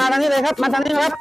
มาทางนี้เลยครับ มาทางนี้ครับ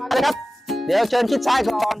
มาเลยครับ เดี๋ยวเชิญชิดซ้ายก่อน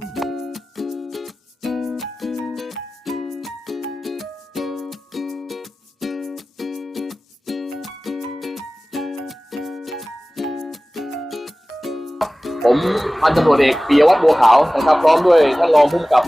ผมพันตำรวจเอกปียวัฒน์บัวขาวนะครับ พร้อมด้วยท่านรองผู้กับ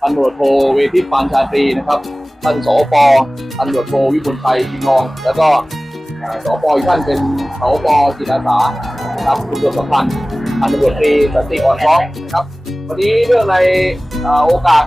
พันตำรวจโทเวทิตปานชาตรีนะครับท่านสอปพันตำรวจโทวิบุลชัยอินทอง แล้วก็ สปอีกท่านเป็นสปจิตอาสานะครับคุณตำรวจสัมพันธ์พันตำรวจตรีสติอ่อนร้องนะครับ วันนี้เรื่องในโอกาส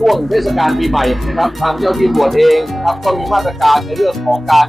ช่วงเทศกาลปีใหม่นะครับ ทางเจ้าที่ตำรวจเองนะครับก็มีมาตรการในเรื่องของการ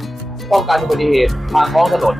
ป้องกันอุบัติเหตุทางท้องถนน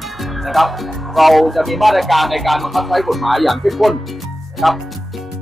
นะครับ เราจะมีมาตรการในการบังคับใช้กฎหมายอย่างเข้มข้นนะครับ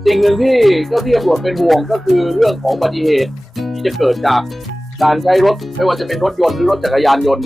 สิ่งหนึ่งที่เจ้าที่ตำรวจเป็นห่วงก็คือเรื่องของอุบัติเหตุที่จะเกิดจากการใช้รถไม่ว่าจะเป็นรถยนต์หรือรถจักรยานยนต์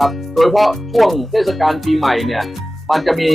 ครับโดยเฉพาะช่วงเทศกาลปีใหม่เนี่ยมันจะมี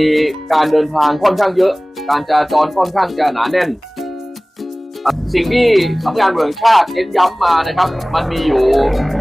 การเดินทางค่อนข้างเยอะ การจราจรค่อนข้างจะหนาแน่น สิ่งที่สำนักงานตำรวจแห่งชาติเน้นย้ำมานะครับ มันมีอยู่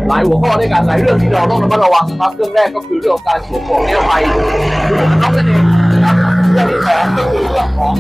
หลายหัวข้อด้วยกันหลายเรื่องที่เราต้องระมัดระวังนะครับ เรื่องแรกก็คือเรื่องของการสวมหมวกนิรภัยหรือหมวกกันน็อกนั่นเองนะครับเรื่องที่สองก็คือเรื่องของ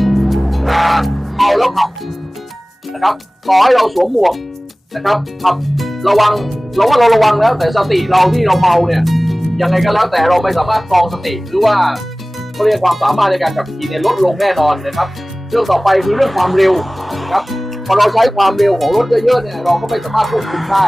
เมาแล้วขับนะครับต่อให้เราสวมหมวกนะครับขับระวังเราว่าเราระวังแล้วแต่สติเราที่เราเมาเนี่ย ยังไงก็แล้วแต่เราไม่สามารถครองสติหรือว่าเขาเรียกความสามารถในการขับขี่เนี่ยลดลงแน่นอนนะครับ เรื่องต่อไปคือเรื่องความเร็วนะครับพอเราใช้ความเร็วของรถเยอะๆเนี่ยเราก็ไม่สามารถควบคุมได้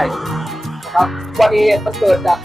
นะครับอุบัติเหตุมันเกิดจาก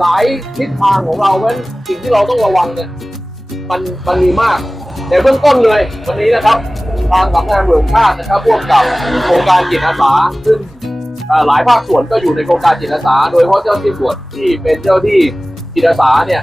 หลายทิศทางของเราเพราะฉะนั้นสิ่งที่เราต้องระวังเนี่ยมันมันมีมากแต่เบื้องต้นเลยวันนี้นะครับ ทางสำนักงานตำรวจแห่งชาตินะครับร่วมกับโครงการจิตอาสาซึ่ง หลายภาคส่วนก็อยู่ในโครงการจิตอาสา โดยเฉพาะเจ้าที่ตรวจที่เป็นเจ้าที่จิตอาสาเนี่ย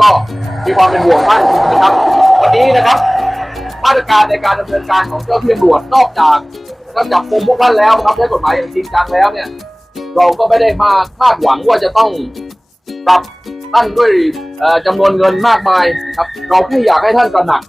ก็มีความเป็นห่วงท่านนะครับ วันนี้นะครับ มาตรการในการดำเนินการของเจ้าที่ตำรวจนอกจากนะครับจับกุมพวกท่านแล้วนะครับใช้กฎหมายอย่างจริงจังแล้วเนี่ยเราก็ไม่ได้มาคาดหวังว่าจะต้องปรับท่านด้วยเอ่อจำนวนเงินมากมายนะครับเราแค่อยากให้ท่านตระหนัก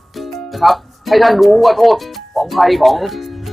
นะครับ ให้ท่านรู้ว่าโทษของภัยของ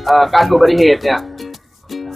อการเกิดอุบัติเหตุเนี่ย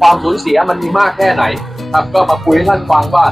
ความสูญเสียมันมีมากแค่ไหนครับ ก็มาคุยให้ท่านฟังว่า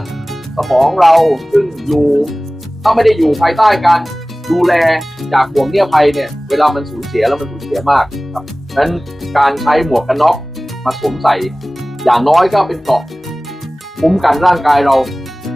สมองเราซึ่งอยู่ถ้าไม่ได้อยู่ภายใต้การดูแลจากห่วงเนี่ยภัยเนี่ย เวลามันสูญเสียแล้วมันสูญเสียมากครับนั้นการใช้หมวกกันน็อกมาสวมใส่ อย่างน้อยก็เป็นเกราะคุ้มกันร่างกายเรา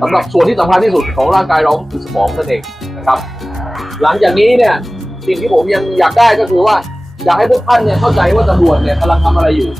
สำหรับส่วนที่สำคัญที่สุดของร่างกายเราก็คือสมองนั่นเองนะครับ หลังจากนี้เนี่ยสิ่งที่ผมยังอยากได้ก็คือว่า อยากให้พวกท่านเนี่ยเข้าใจว่าตำรวจเนี่ยกำลังทำอะไรอยู่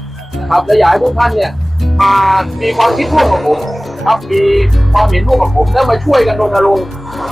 ครับและอยากให้พวกท่านเนี่ยมามีความคิดร่วมกับผมครับมีความเห็นร่วมกับผมและมาช่วยกันรณรงค์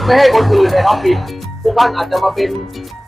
ไม่ให้คนอื่นเนี่ยทำผิดพวกท่านอาจจะมาเป็น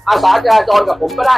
อาสาจราจรกับผมก็ได้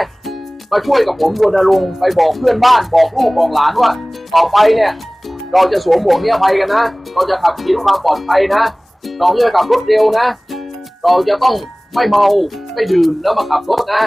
มาช่วยกับผมรณรงค์ไปบอกเพื่อนบ้านบอกลูกบอกหลานว่า ต่อไปเนี่ยเราจะสวมหมวกนิรภัยกันนะ เราจะขับขี่ด้วยความปลอดภัยนะ เราจะขับรถเร็วนะ เราจะต้องไม่เมาไม่ดื่มแล้วมาขับรถนะ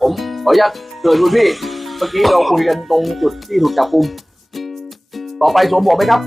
ผมขออนุญาตเกิดคุณพี่ เมื่อกี้เราคุยกันตรงจุดที่ถูกจับกุม ต่อไปสวมหมวกไหมครับ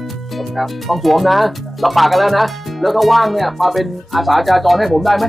ครับต้องสวมนะเรับปากกันแล้วนะ แล้วถ้าว่างเนี่ยมาเป็นอาสาจราจรให้ผมได้ไหม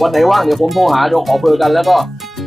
วันไหนว่างเดี๋ยวผมโทรหาเดี๋ยวขอเบอร์กัน แล้วก็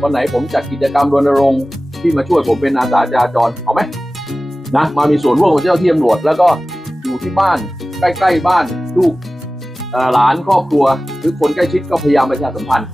วันไหนผมจัดกิจกรรมรณรงค์ที่มาช่วยผมเป็นอาสาจราจรเอาไหมนะมามีส่วนร่วมกับเจ้าที่ตำรวจแล้วก็อยู่ที่บ้านใกล้ ๆ บ้านลูกหลานครอบครัว หรือคนใกล้ชิดก็พยายามประชาสัมพันธ์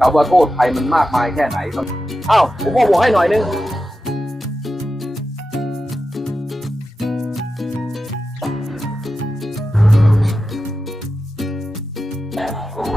ครับว่าโทษภัยมันมากมายแค่ไหนครับอ้าวผมก็บอกให้หน่อยนึง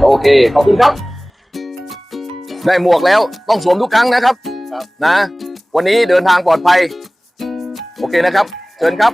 โอเค ขอบคุณครับ ได้หมวกแล้วต้องสวมทุกครั้งนะครับนะ วันนี้เดินทางปลอดภัย โอเคนะครับ เชิญครับ